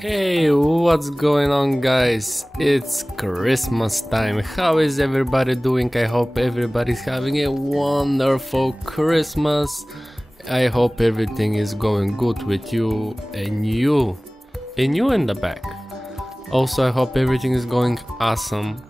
Hey, what's going on guys? It's Christmas time. How is everybody doing? I hope everybody's having a wonderful Christmas. I hope everything is going good with you and you and you in the back. Also, I hope everything is going awesome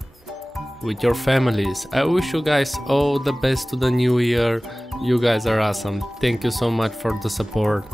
with your families. I wish you guys all the best to the new year. You guys are awesome. Thank you so much for the support.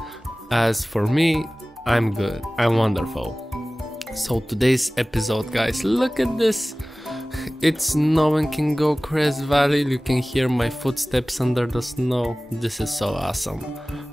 As for me, I'm good. I'm wonderful. So today's episode guys, look at this. It's snowing King Goldcrest Valley. You can hear my footsteps under the snow. This is so awesome.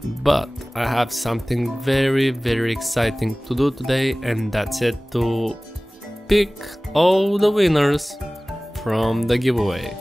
But I have something very very exciting to do today and that's it to pick all the winners from the giveaway.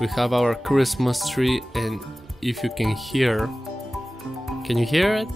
We have our Christmas tree and if you can hear, can you hear it?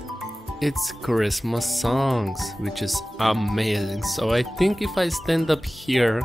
It's Christmas songs, which is amazing. So I think if I stand up here,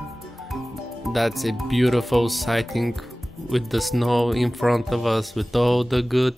that's a beautiful sighting with the snow in front of us, with all the good,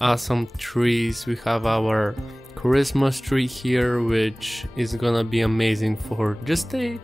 awesome trees. We have our Christmas tree here, which is gonna be amazing for just a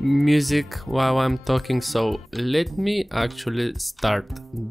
music while I'm talking. So let me actually start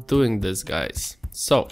doing this, guys. So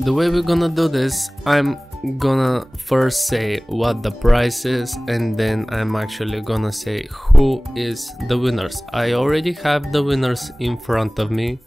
the way we're gonna do this, I'm gonna first say what the price is and then I'm actually gonna say who is the winners. I already have the winners in front of me.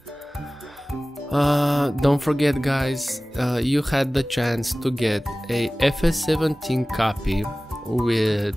Uh, don't forget guys, uh, you had the chance to get a FS17 copy with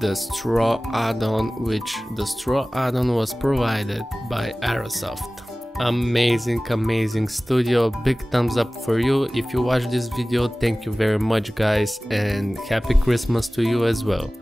the straw add-on which the straw add-on was provided by Aerosoft amazing amazing studio. Big thumbs up for you. If you watch this video thank you very much guys and happy christmas to you as well.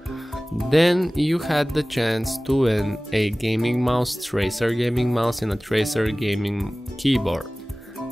Then you had the chance to win a gaming mouse tracer gaming mouse and a tracer gaming keyboard.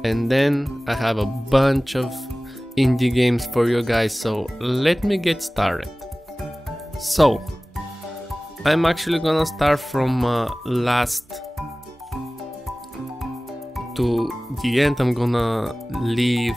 And then i have a bunch of indie games for you guys so let me get started. So i'm actually gonna start from uh, last to the end I'm gonna leave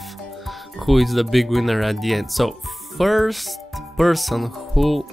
who is the big winner at the end. So first person who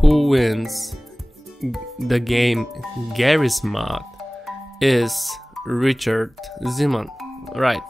who wins the game Garry's Mod is Richard Ziman right.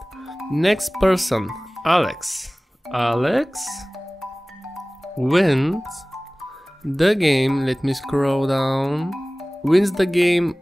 Next person Alex. Alex wins the game. Let me scroll down. Wins the game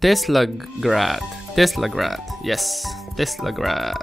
Teslagrad Teslagrad, yes, Teslagrad.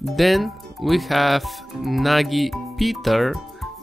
Then we have Nagy Peter.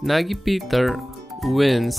Nagy Peter wins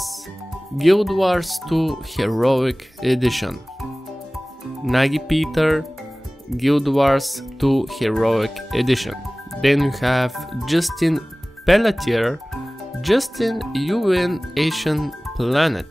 Guild Wars 2 Heroic Edition. Nagy Peter Guild Wars 2 Heroic Edition. Then we have Justin Pelletier. Justin, you win Asian Planet.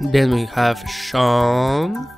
Then we have Sean.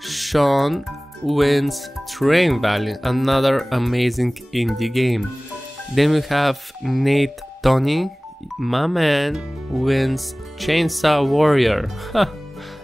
Sean wins Train Valley, another amazing indie game. Then we have Nate Tony, my man, wins Chainsaw Warrior.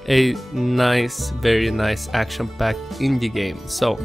a nice, very nice action-packed indie game. So,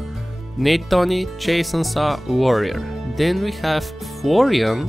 Nate Tony, Chainsaw Warrior. Then we have Florian.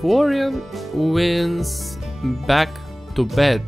Florian wins Back to Bed,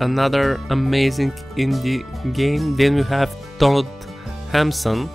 another amazing indie game. Then we have Todd Hampson,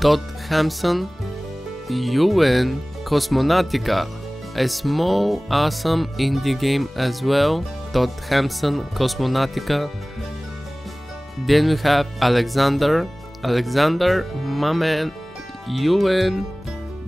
Todd Hampson, UN Cosmonautica, a small awesome indie game as well, Todd Hampson Cosmonautica. Then we have Alexander, Alexander, my man, UN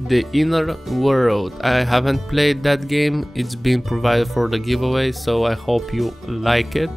The Inner World. I haven't played that game, it's been provided for the giveaway, so I hope you like it.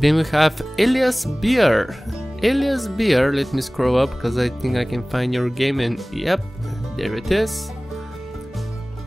Then we have Elias Beer. Elias Beer, let me scroll up because I think I can find your game and yep, there it is.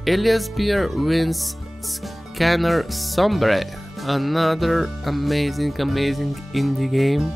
Elias Beer wins Scanner Sombre, another amazing, amazing indie game.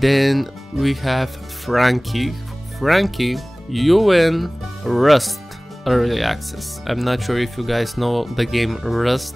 Then we have Frankie. Frankie, you win Rust Early Access. I'm not sure if you guys know the game Rust.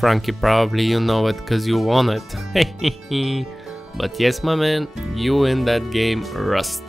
Frankie, probably you know it because you won it. But yes, my man, you win that game Rust.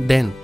Then,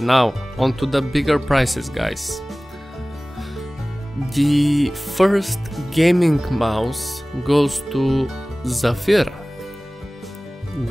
now on to the bigger prices guys the first gaming mouse goes to Zafira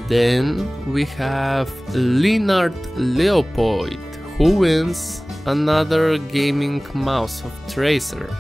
then we have Leonard Leopold who wins another gaming mouse of Tracer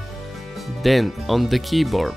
then on the keyboard.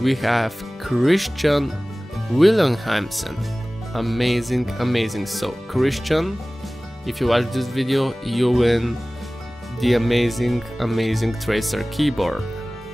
We have Christian Wilhelmsen. Amazing amazing. So Christian if you watch this video you win the amazing amazing tracer keyboard.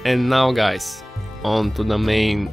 And now guys on to the main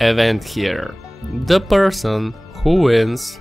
event here. The person who wins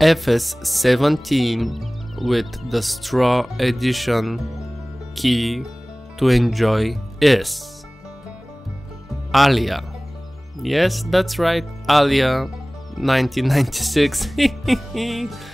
FS17 with the straw edition key to enjoy is. Alia. Yes that's right. Alia 1996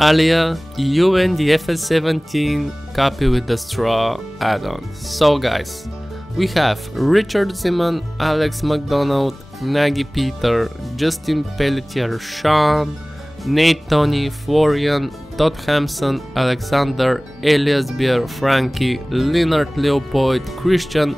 Alia, you and the FS17 copy with the straw add-on. So guys, we have Richard Ziman, Alex McDonald, Nagy Peter, Justin Pelletier, Sean, Nate Tony, Florian, Todd Hampson, Alexander, Elias Beer, Frankie, Leonard Leopold, Christian,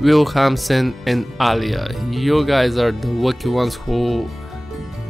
Will and Alia. You guys are the lucky ones who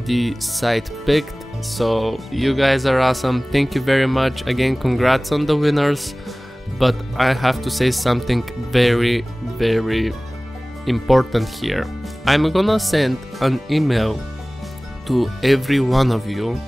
the site picked so you guys are awesome. Thank you very much. Again congrats on the winners but i have to say something very very important here. I'm gonna send an email to every one of you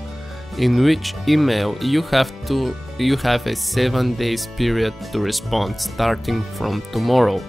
in which email you have to you have a 7 days period to respond starting from tomorrow.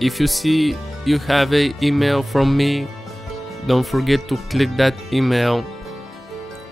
If you see you have a email from me don't forget to click that email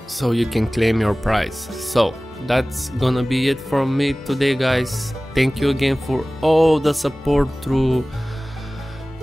so you can claim your prize so that's gonna be it from me today guys. Thank you again for all the support through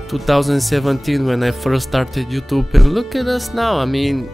2017 when I first started YouTube. And look at us now. I mean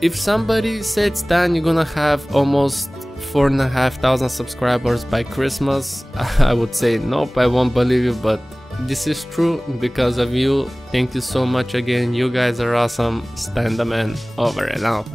if somebody said Stan you're gonna have almost four and a half thousand subscribers by Christmas I would say nope I won't believe you but this is true because of you. Thank you so much again. You guys are awesome. Stan the man over and out.